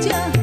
家。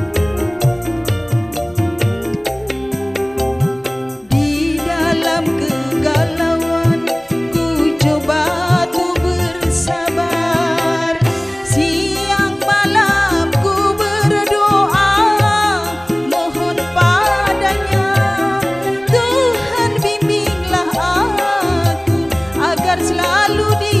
Selalu di